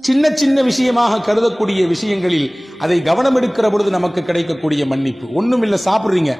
சின்ன சின்ன விஷயமாக கருதக்கூடிய விஷயங்களில் அதை கவனம் எடுக்கிற பொழுது நமக்கு கிடைக்கக்கூடிய மன்னிப்பு. ஒன்றும் இல்லை சாப்பிட்றீங்க.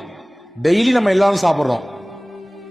டெய்லி நம்ம எல்லாரும் சாப்பிட்றோம்.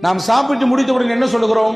நாம் சாப்பிட்டு முடித்தவுடன் என்ன சொல்லுகிறோம்?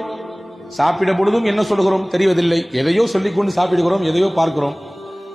சாப்பிட பொழுதும் என்ன சொல்லுகிறோம்? தெரிவதில்லை. எதையோ சொல்லிக்கொண்டு சாப்பிடுகிறோம் எதையோ பார்க்கிறோம்.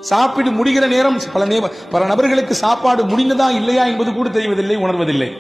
சாப்பிட்டு முடிகிற நேரம் பல நேரம் பல நபர்களுக்கு சாப்பாடு முடிந்ததா இல்லையா என்பது கூட தெரிவதில்லை உணர்வதில்லை.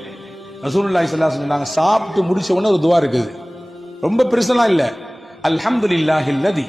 ரசூல்லாய் ஸல்லல்லாஹு சொன்னாங்க சாப்பிட்டு முடிச்ச உடனே ஒரு துவா இருக்குது. ரொம்ப பெருசெல்லாம் இல்ல. அல்ஹம்துலில்லாஹி அல்லதி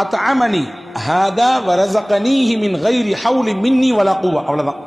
அத்அமனி ஹாதா வரசகனீஹி மின் கைரி ஹவுலி மின்னி வலா அவ்வளவுதான்.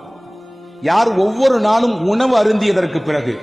யார் ஒவ்வொரு நாளும் உணவு அருந்தியதற்கு பிறகு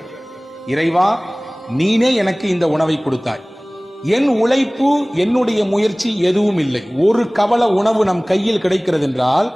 இறைவா நீனே எனக்கு இந்த உணவை கொடுத்தாய். என் உழைப்பு என்னுடைய முயற்சி எதுவும் இல்லை. ஒரு கவல உணவு நம் கையில் கிடைக்கிறது என்றால்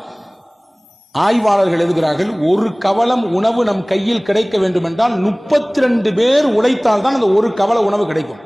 ஆய்வாளர்கள் எழுதுகிறார்கள் ஒரு கவலம் உணவு நம் கையில் கிடைக்க வேண்டும் என்றால் முப்பத்தி ரெண்டு பேர் உழைத்தால் தான் அந்த ஒரு கவல உணவு கிடைக்கும்.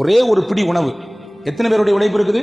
ஒரே ஒரு பிடி உணவு. எத்தனை பேருடைய உழைப்பு இருக்குது?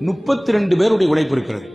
முப்பத்தி ரெண்டு பேருடைய உழைப்பு இருக்கிறது.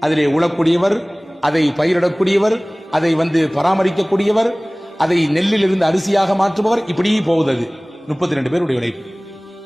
அதிலே உழக்கூடியவர் அதை பயிரிடக்கூடியவர் அதை வந்து பராமரிக்கக்கூடியவர் அதை நெல்லிலிருந்து அரிசியாக மாற்றுபவர் இப்படி போகுது அது முப்பத்தி ரெண்டு பேருடைய உழைப்பு.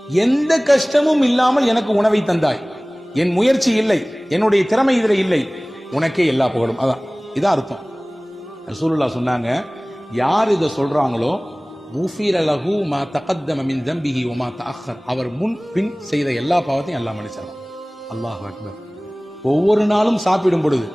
எந்த கஷ்டமும் இல்லாமல் எனக்கு உணவை தந்தாய். என் முயற்சி இல்லை. என்னுடைய திறமை இதில் இல்லை. உனக்கே எல்லா புகழும். அதான். இதான் அர்த்தம். ரசூலுல்லா சொன்னாங்க யார் இதை சொல்றாங்களோ அவர் முன் பின் செய்த எல்லா பாவத்தையும் எல்லாம் மனுஷரும் அல்லாஹ் அக்பர். ஒவ்வொரு நாளும் சாப்பிடும் பொழுது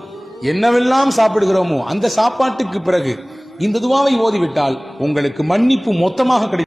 என்னவெல்லாம் சாப்பிடுகிறோமோ அந்த சாப்பாட்டுக்கு பிறகு இந்த துவாவை ஓதிவிட்டால் உங்களுக்கு மன்னிப்பு மொத்தமாக கிடைக்கும்.